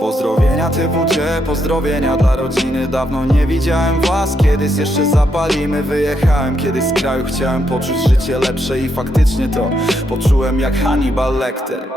Pozdrowienia typu G, pozdrowienia dla rodziny. Dawno nie widziałem was, kiedyś jeszcze zapalimy. Wyjechałem kiedyś z kraju, chciałem poczuć życie lepsze I faktycznie to poczułem jak Hannibal Lecter.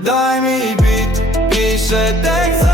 Daj mi beat, piszę tekst.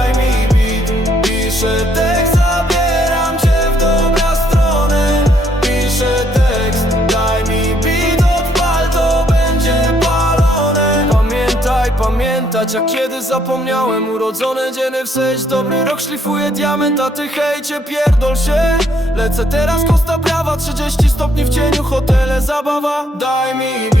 Pamiętać, a kiedy zapomniałem Urodzone dzieny w seć, dobry rok szlifuje diament A ty hejcie, pierdol się. Lecę teraz Costa Brawa 30 stopni w cieniu, hotele, zabawa. Daj mi